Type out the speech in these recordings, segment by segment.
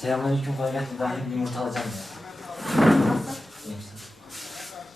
Selamünaleyküm kolay gelsin. Ben bir yumurta alacağım ya.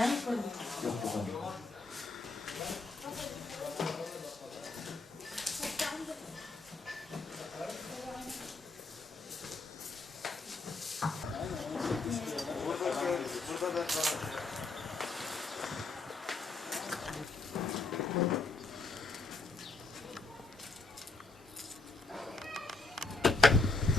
Yani koyayım. Yok bu kadar.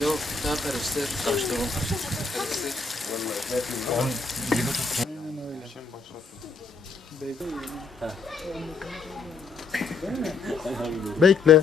Yok daha karıştır. Karıştıralım. Bekle.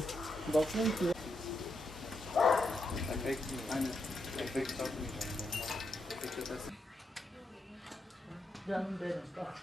Canım benim. Bak.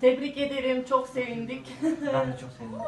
Tebrik ederim. Çok sevindik. Ben de çok sevdim.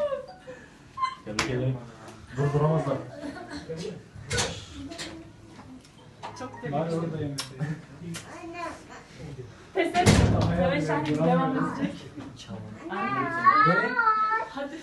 Tebrik Çok tebrik ederim. Pes et. Savaş Şahin devam edecek. Gelin. Hadi.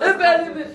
Öperim.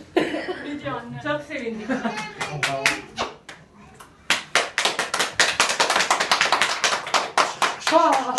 Video anne. Çok sevindik. Ha!